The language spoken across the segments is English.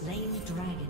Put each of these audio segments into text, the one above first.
Slain the dragon.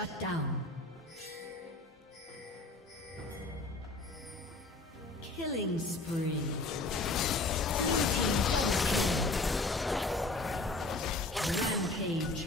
Shut down. Killing spree. Rampage.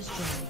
Destroyed.